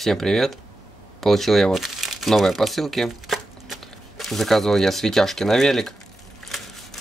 Всем привет! Получил я вот новые посылки. Заказывал я светяшки на велик.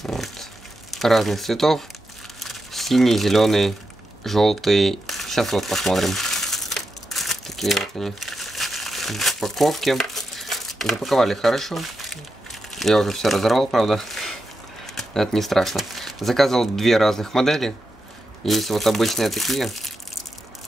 Вот. Разных цветов. Синий, зеленый, желтый. Сейчас вот посмотрим. Такие вот они упаковки. Запаковали хорошо. Я уже все разорвал, правда. Это не страшно. Заказывал две разных модели. Есть вот обычные такие.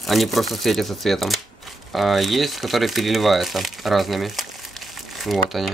Они просто светятся цветом. А есть, которые переливаются разными. Вот они.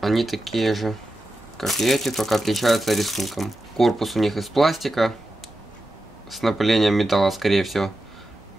Они такие же, как и эти, только отличаются рисунком. Корпус у них из пластика. С напылением металла, скорее всего.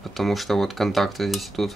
Потому что вот контакты здесь идут.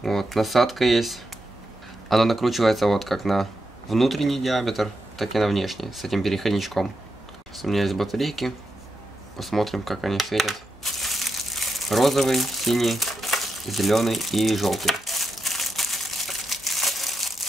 Вот, насадка есть. Она накручивается вот как на внутренний диаметр, так и на внешний, с этим переходничком. У меня есть батарейки. Посмотрим, как они светят. Розовый, синий, зеленый и желтый.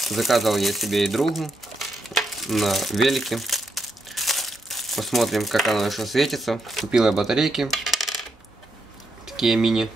Заказывал я себе и другу на велике. Посмотрим, как оно еще светится. Купила батарейки. Такие мини.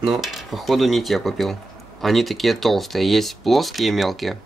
Но, походу, не те купил. Они такие толстые. Есть плоские и мелкие.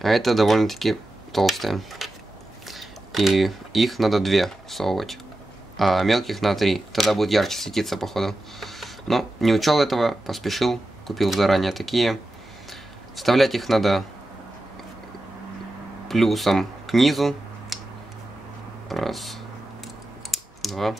А это довольно-таки толстые. И их надо две всовывать. А мелких на три. Тогда будет ярче светиться, походу. Но не учел этого, поспешил. Купил заранее такие. Вставлять их надо плюсом к низу. Раз. Два.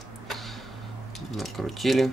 Накрутили.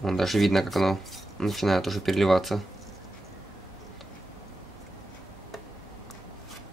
Вон даже видно, как оно начинает уже переливаться.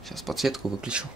Сейчас подсветку выключу.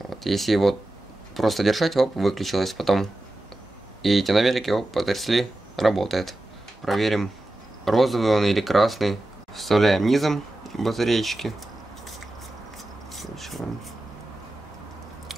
Вот, если его просто держать, оп, выключилось. Потом едете на велике, оп, потрясли, работает. Проверим, розовый он или красный. Вставляем низом батареечки.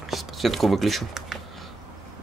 Сейчас подсветку выключу.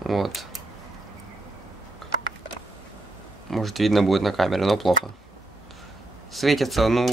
Вот. Может видно будет на камере, но плохо светится, ну,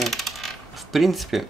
в принципе,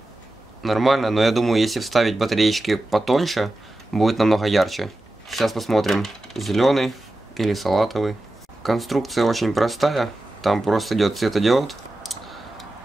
нормально. Но я думаю, если вставить батареечки потоньше, будет намного ярче. Сейчас посмотрим, зеленый или салатовый. Конструкция очень простая. Там просто идет светодиод.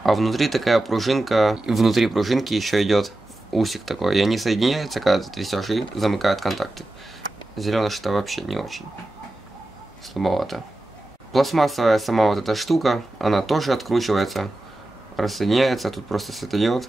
А внутри такая пружинка, внутри пружинки еще идет усик такой. И они соединяются, когда ты трясешь, и замыкают контакты. Зеленый что вообще не очень. Слабовато. Пластмассовая сама вот эта штука, она тоже откручивается рассоединяется, тут просто светодиод.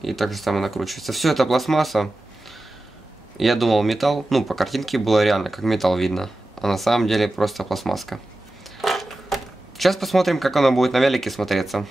И так же само накручивается. Все это пластмасса. Я думал металл, ну по картинке было реально как металл видно. А на самом деле просто пластмасска. Сейчас посмотрим, как она будет на велике смотреться.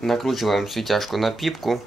Накручиваем светяшку на пипку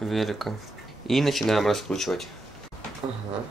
велика. И начинаем раскручивать. Ага.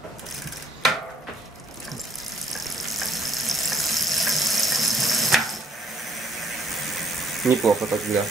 Неплохо так, да.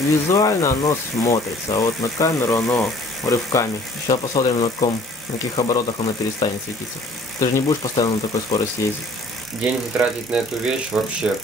Визуально оно смотрится, а вот на камеру оно рывками. Сейчас посмотрим, на, каком, на каких оборотах оно перестанет светиться. Ты же не будешь постоянно на такой скорости ездить. Деньги тратить на эту вещь вообще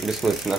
бессмысленно.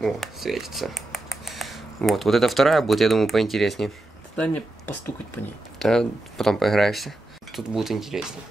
О, светится. Вот, вот эта вторая будет, я думаю, поинтереснее. Дай мне постукать по ней. Да, потом поиграешься. Тут будет интереснее.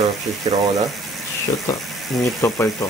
Что вообще херово, да? Что-то не то пальто.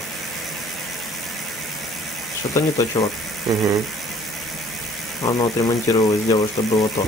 Что-то не то, чувак. Угу. Оно отремонтировал и сделал, чтобы было то.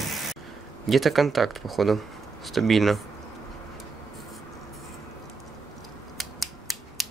Где-то контакт, походу. Стабильно.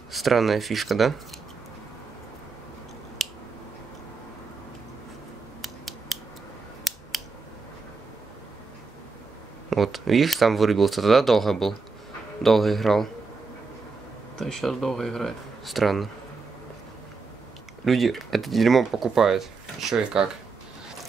Странная фишка, да? Вот, видишь, там вырубился, тогда долго был. Долго играл. Да сейчас долго играет. Странно. Люди это дерьмо покупают. Еще и как.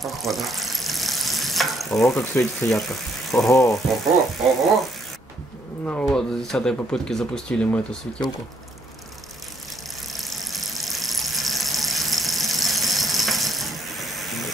Походу. Ого, как светится ярко. Ого. Ого, ого. Ну вот, с десятой попытки запустили мы эту светилку.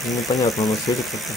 Непонятно, оно светит как-то.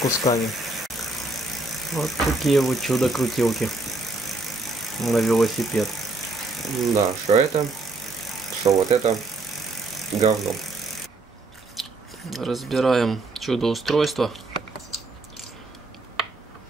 Кусками. Вот такие вот чудо-крутилки на велосипед. Да, что это? Что вот это? Говно. Разбираем чудо-устройство.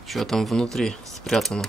Что там внутри спрятано.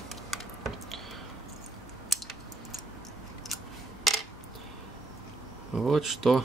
Вот что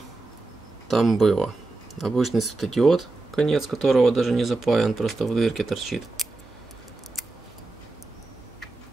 там было. Обычный светодиод, конец которого даже не запаян, просто в дырке торчит.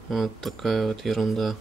Вот такая вот ерунда.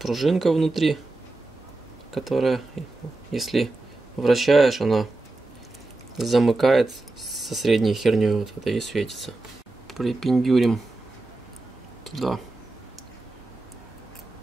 Пружинка внутри, которая, если вращаешь, она замыкает со средней херней вот это и светится. Припендюрим туда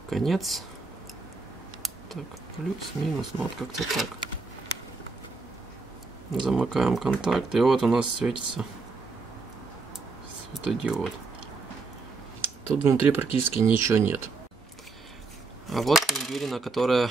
конец. Так, плюс-минус, ну вот как-то так. Замыкаем контакт, и вот у нас светится светодиод. Тут внутри практически ничего нет. А вот пингвирина, которая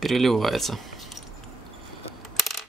переливается.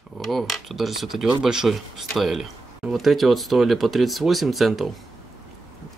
О, тут даже светодиод большой вставили. Вот эти вот стоили по 38 центов.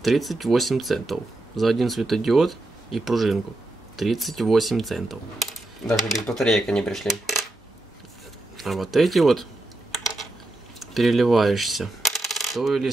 38 центов за один светодиод и пружинку. 38 центов. Даже без батареек они пришли. А вот эти вот переливающиеся стоили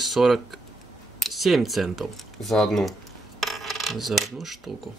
47 центов За одну. за одну штуку.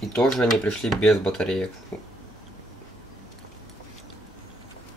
И тоже они пришли без батареек.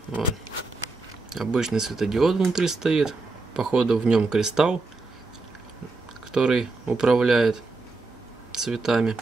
Вот. Обычный светодиод внутри стоит. Походу в нем кристалл, который управляет цветами.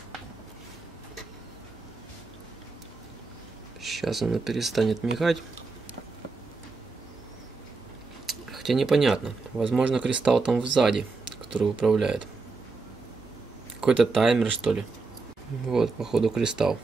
Сейчас она перестанет мигать. Хотя непонятно. Возможно кристалл там сзади, который управляет. Какой-то таймер что ли. Вот, походу кристалл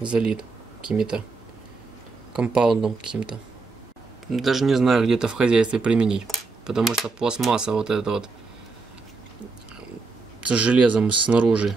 залит какими-то компаундом каким-то. Даже не знаю, где-то в хозяйстве применить. Потому что пластмасса вот эта вот с железом снаружи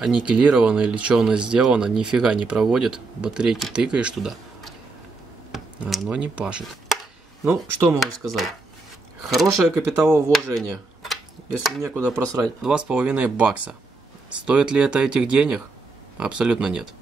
аннигилирована или что она сделана, нифига не проводит. Батарейки тыкаешь туда, а оно не пашет. Ну, что могу сказать? Хорошее капиталовложение, если некуда просрать. Два с половиной бакса. Стоит ли это этих денег? Абсолютно нет.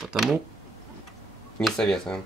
Потому Не советуем.